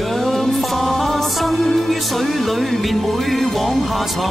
讓化身於水裏面會往下沉，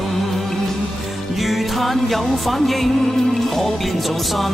如碳有反應，可變做砷。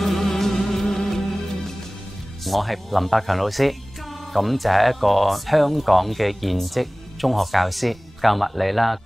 我係林百強老師，咁就係一個香港嘅現職中學教師，教物理啦。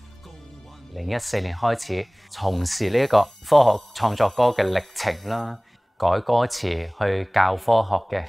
零一四年開始從事呢一個科學創作歌嘅歷程啦，改歌詞去教科學嘅。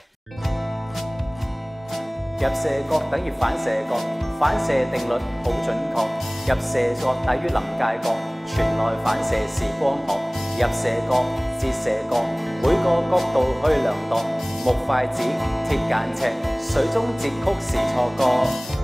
入射角等於反射角，反射定律好準確。入射角大於臨界角，全內反射是光學。入射角、折射角，每個角度去量度。木筷子、鐵間尺，水中折曲是錯覺。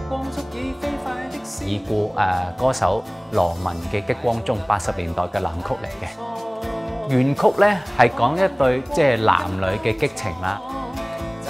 光速已飛快的閃已故誒、歌手羅文嘅《激光中》八十年代嘅藍曲嚟嘅。原曲咧係講一對即係男女嘅激情啦，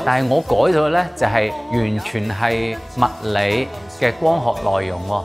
但係我改咗咧就係、完全係物理嘅光學內容喎。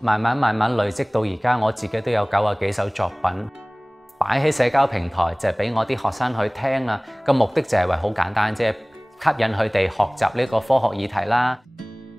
慢慢慢慢累積到而家，我自己都有九啊幾首作品擺喺社交平台，就係、俾我啲學生去聽啊。個目的就係為好簡單，即係吸引佢哋學習呢個科學議題啦。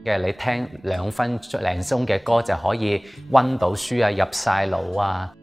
嘅你聽兩分零鐘嘅歌就可以温到書啊，入晒腦啊！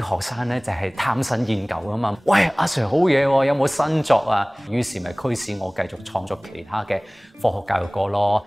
啲學生咧就係、貪新厭舊啊嘛，喂阿 Sir 好嘢喎，有冇新作啊？於是咪驅使我繼續創作其他嘅科學教育歌咯。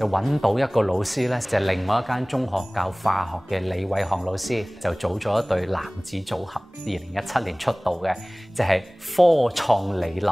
就揾到一個老師咧，就係另外一間中學教化學嘅李偉航老師，就組咗一對男子組合，二零一七年出道嘅，就係、科創李林。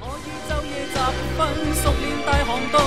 我已晝夜集訓，熟練大航道，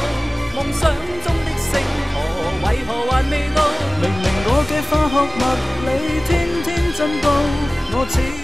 夢想中的星河為何還未到？明明我嘅化學物理，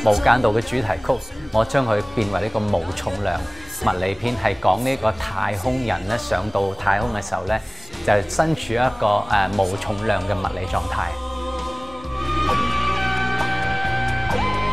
無間道嘅主題曲，我將佢變為呢個無重量物理片，係講呢個太空人咧上到太空嘅時候咧，就身處一個誒、呃、無重量嘅物理狀態。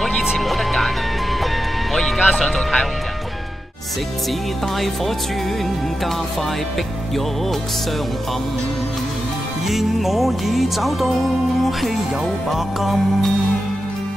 我以前冇得揀啊！我而家想做太空人。食指大火轉，加快碧玉相陷。現我已找到稀有白金。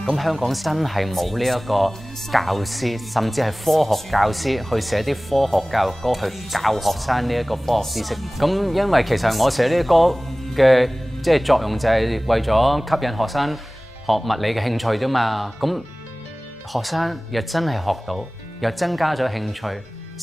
咁香港真係冇呢一個教師，甚至係科學教師去寫啲科學教育歌去教學生呢一個科學知識。咁因為其實我寫呢啲歌嘅即係作用就係為咗吸引學生學物理嘅興趣啫嘛。咁學生又真係學到，又增加咗興趣，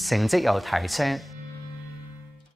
成績又提升。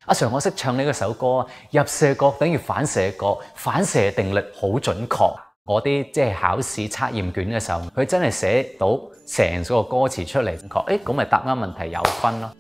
阿 Sir，我識唱呢個首歌！入射角等於反射角，反射定律好準確。我啲即係考試測驗卷嘅時候，佢真係寫到成個歌詞出嚟，確誒咁咪答啱問題有分咯。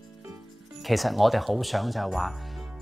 其實我哋好想就係話，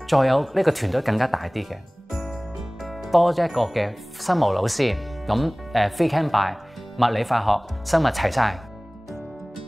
再有呢個團隊更加大啲嘅，多一個嘅生物老師，咁誒 free can by 物理、化學、生物齊晒。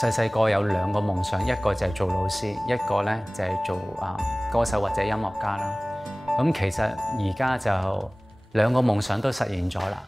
細細個有兩個夢想，一個就係做老師，一個咧就係做啊歌手或者音樂家啦。咁其實而家就兩個夢想都實現咗啦。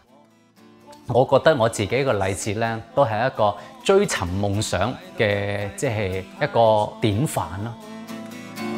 我覺得我自己個例子咧，都係一個追尋夢想嘅，即係一個典範咯。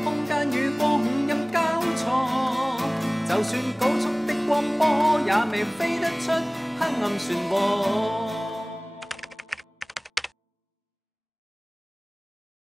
空間與光陰交錯，就算高速的光波，也未飛得出黑暗漩渦。